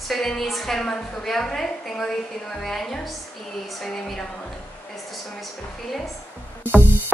Soy Denise Germán Zubiabre, tengo 19 años y soy de Miramón. Estos son mis perfiles.